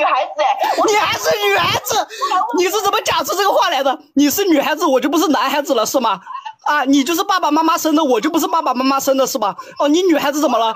女孩子哎，我你还是女孩子，你是怎么讲出这个话来的？你是女孩子，我就不是男孩子了，是吗？啊，你就是爸爸妈妈生的，我就不是爸爸妈妈生的，是吧？哦，你女孩子怎么了？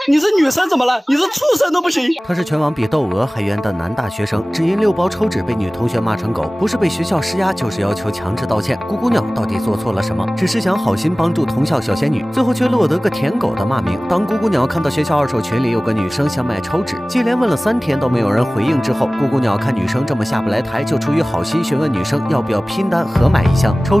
你是女生怎么了？你是畜生都不行。他是全网比窦娥还冤的男大学生，只因六包抽纸被女同学骂成狗，不是被学校施压，就是要求强制道歉。咕咕鸟到底做错了什么？只是想好心帮助同校小仙女，最后却落得个舔狗的骂名。当咕咕鸟看到学校二手群里有个女生想买抽纸，接连问了三天都没有人回应之后，咕咕鸟看女生这么下不来台，就出于好心询问女生要不要拼单合买一箱抽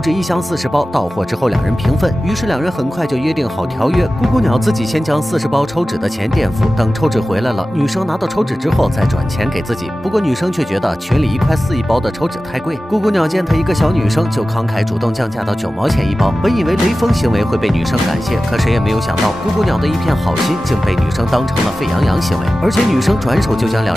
纸，一箱四十包，到货之后后两人平分。于是两人很快就约定好条约。咕咕鸟自己先将四十包抽纸的钱垫付，等抽纸回来了，女生拿到抽纸之后再转钱给自己。不过女生却觉得群里一块四一包的抽纸太贵。咕咕鸟见她一个小女生就慷慨主动降价到九毛钱一包，本以为雷锋行为会被女生感谢，可谁也没有想到，咕咕鸟的一片好心竟被女生当成了沸羊羊行为。而且女生转手就将两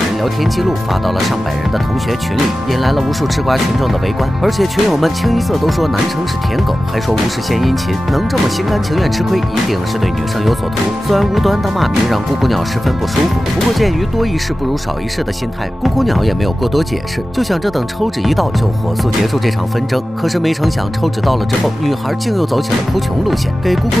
人聊天记录发到了上百人的同学群里，引来了无数吃瓜群众的围观。而且群友们清一色都说男生是舔狗，还说无事献殷勤，能这么心甘情愿吃亏，一定是对女生有所图。虽然无端的骂名让咕咕鸟十分不舒服，不过鉴于多一事不如少一事的心态，咕咕鸟也没有过多解释，就想着等抽纸一到就火速结束这场纷争。可是没成想，抽纸到了之后，女孩竟又走起了哭穷路线，给咕咕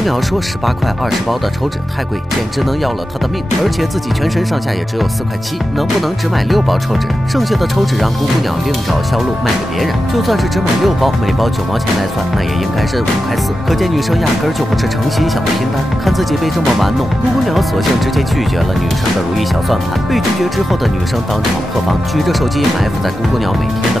鸟说十八块二十包的抽纸太贵，简直能要了他的命，而且自己全身上下也只有四块七，能不能只买六包抽纸？剩下的抽纸让咕咕鸟另找销路卖给别人，就算是只买六包，每包九毛钱来算，那也应该是五五块四。可见女生压根儿就不是诚心想拼单，看自己被这么玩弄，咕咕鸟索性直接拒绝了女生的如意小算盘。被拒绝之后的女生当场破防，举着手机埋伏在咕咕鸟每天的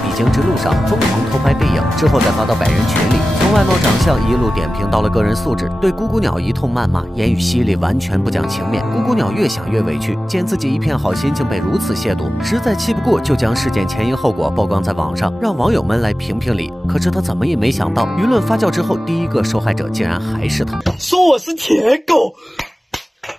必经之路上，疯狂偷拍背影，之后再发到百人群里，从外貌长相一路点评到了个人素质，对咕咕鸟一通谩骂，言语犀利，完全不讲情面。咕咕鸟越想越委屈，见自己一片好心竟被如此亵渎，实在气不过，就将事件前因后果曝光在网上，让网友们来评评理。可是他怎么也没想到，舆论发酵之后，第一个受害者竟然还是他。说我是舔狗，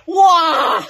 哇，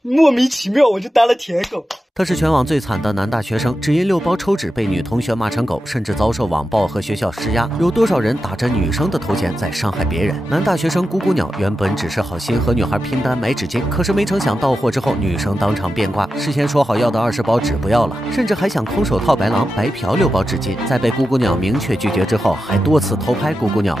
莫名其妙我就当了舔狗。他是全网最惨的男大学生，只因六包抽纸被女同学骂成狗，甚至遭受网暴和学校施压。有多少人打着女生的头衔在伤害别人？男大学生咕咕鸟原本只是好心和女孩拼单买纸巾，可是没成想到货之后，女生当场变卦，事先说好要的二十包纸不要了，甚至还想空手套白狼，白嫖六包纸巾。在被咕咕鸟明确拒绝之后，还多次偷拍咕咕鸟，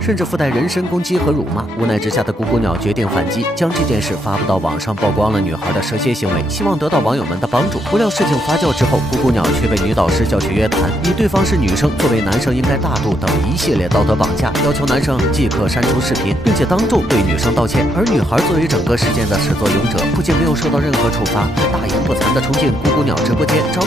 甚至附带人身攻击和辱骂。无奈之下的咕咕鸟决定反击，将这件事发布到网上，曝光了女孩的蛇蝎行为，希望得到网友们的帮助。不料事情发酵之后，咕咕鸟却被女导师叫去约谈，以对方是女生，作为男生应该大度等一系列道德绑架，要求男生即刻删除视频，并且当众对女生道歉。而女孩作为整个事件的始作俑者，不仅没有受到任何处罚，还大言不惭地冲进咕咕鸟直播间，张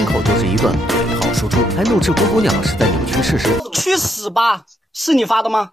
口就是一顿嘴炮输出，还怒斥咕咕鸟是在扭曲事实。去死吧！是你发的吗？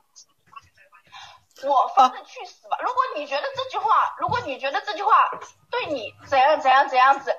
我发的去死吧！如果你觉得这句话，如果你觉得这句话对你怎样怎样怎样子。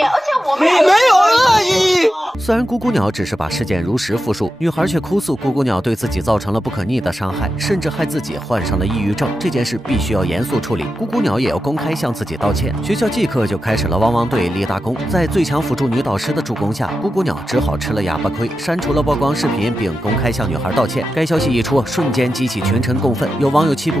而且我们你没有恶意。虽然咕咕鸟只是把事件如实复述，女孩却哭诉咕咕鸟对自己造成了不可逆的伤害，甚至害自己患上了抑郁症。这件事必须要严肃处理，咕咕鸟也要公开向自己道歉。学校即刻就开始了汪汪队立大功，在最强辅助女导师的助攻下，咕咕鸟只好吃了哑巴亏，删除了曝光视频，并公开向女孩道歉。该消息一出，瞬间激起群臣共愤，有网友气不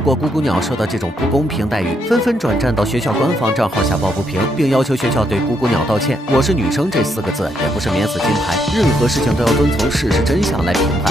过咕咕鸟受到这种不公平待遇，纷纷转战到学校官方账号下抱不平。并要求学校对“咕咕鸟”道歉。我是女生这四个字也不是免死金牌，任何事情都要遵从事实真相来评判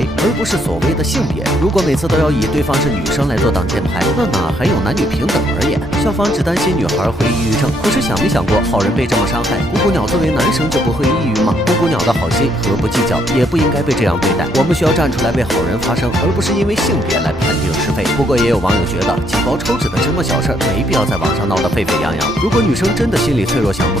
而不是所谓的性别。如果每次都要以对方是女生来做挡箭牌，那哪还有男女平等而言？校方只担心女孩会抑郁症，可是想没想过好人被这么伤害，咕咕鸟作为男生就不会抑郁吗？咕咕鸟的好心和不计较，也不应该被这样对待。我们需要站出来为好人发声，而不是因为性别来判定是非。不过也有网友觉得几包抽纸的这么小事，没必要在网上闹得沸沸扬扬。如果女生真的心理脆弱想不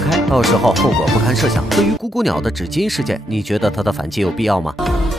开，到时候后果不堪设想。对于咕咕鸟的纸巾事件，你觉得她的反击有必要吗？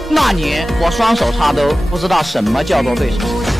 那年我双手插兜，不知道什么叫做对手。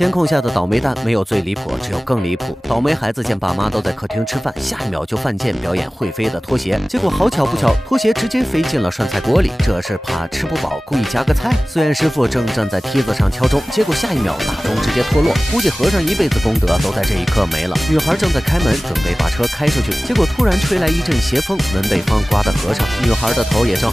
监控下的倒霉蛋没有最离谱，只有更离谱。倒霉孩子见爸妈都在客厅吃饭，下一秒就犯贱表演会飞的拖鞋，结果好巧不巧，拖鞋直接飞进了涮菜锅里。这是怕吃不饱，故意加个菜。虽然师傅正站在梯子上敲钟，结果下一秒大钟直接脱落，估计和尚一辈子功德都在这一刻没了。女孩正在开门，准备把车开出去，结果突然吹来一阵邪风，门被风刮得合上，女孩的头也正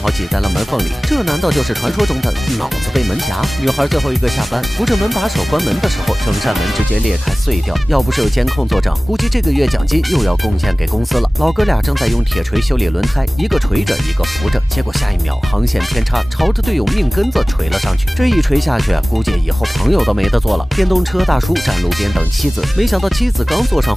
好挤在了门缝里。这难道就是传说中的脑子被门夹？女孩最后一个下班，扶着门把手关门的时候。时候，整扇门直接裂开碎掉。要不是有监控作证，估计这个月奖金又要贡献给公司了。老哥俩正在用铁锤修理轮胎，一个锤着，一个扶着，结果下一秒航线偏差，朝着队友命根子锤了上去。这一锤下去，估计以后朋友都没得做了。电动车大叔站路边等妻子，没想到妻子刚坐上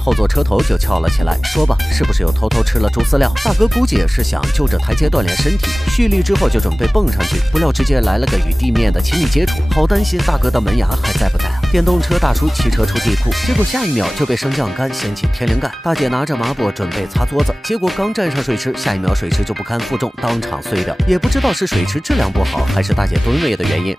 后座车头就翘了起来。说吧，是不是又偷偷吃了猪饲料？大哥估计也是想就着台阶锻炼身体，蓄力之后就准备蹦上去，不料直接来了个与地面的亲密接触，好担心大哥的门牙还在不在啊？电动车大叔骑车出地库，结果下一秒就被升降杆掀起天灵盖。大姐拿着抹布准备擦桌子，结果刚站上水池，下一秒水池就不堪负重，当场碎掉。也不知道是水池质量不好，还是大姐吨位的原因。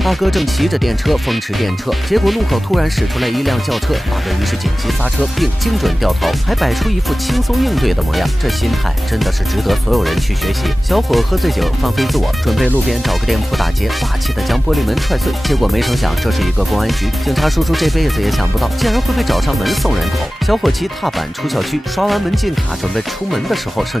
大哥正骑着电车风驰电掣，结果路口突然驶出来一辆轿车，大哥于是紧急刹车并精准掉头，还摆出一副轻松应对的模样。这心态真的是值得所有人去学习。小伙喝醉酒放飞自我，准备路边找个店铺打劫，霸气的将玻璃门踹碎。结果没成想，这是一个公安局。警察叔叔叔这辈子也想不到，竟然会被找上门送人头。小伙骑踏板出小区，刷完门禁卡，准备出门的时候，升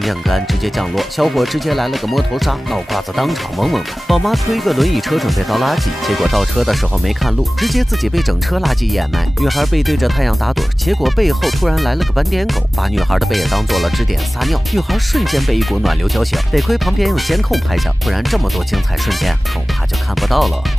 降杆直接降落，小伙直接来了个摸头杀，脑瓜子当场嗡嗡的。宝妈推个轮椅车准备倒垃圾，结果倒车的时候没看路，直接自己被整车垃圾掩埋。女孩背对着太阳打盹，结果背后突然来了个斑点狗，把女孩的背也当做了支点撒尿，女孩瞬间被一股暖流浇醒。得亏旁边有监控拍下，不然这么多精彩瞬间恐怕就看不到了。